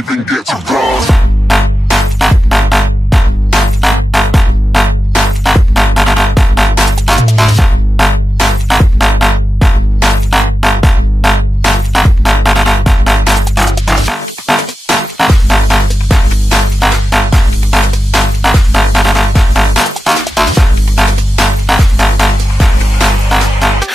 Even get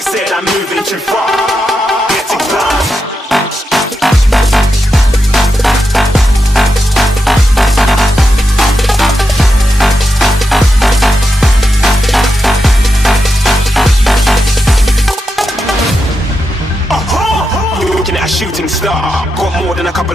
said I'm moving too far. Getting.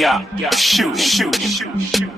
Yeah, yeah, shoot, shoot, shoot, shoot.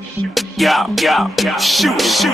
Yeah, yeah, shoot, shoot.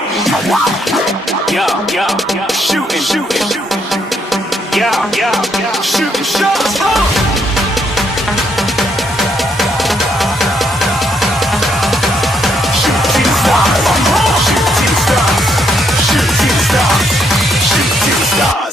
Yeah, yeah, shooting, shooting. Yeah, yeah, stars, shooting stars.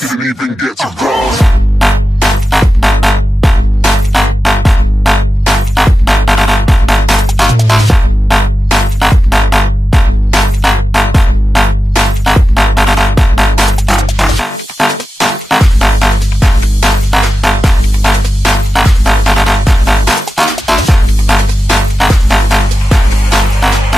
Didn't even get to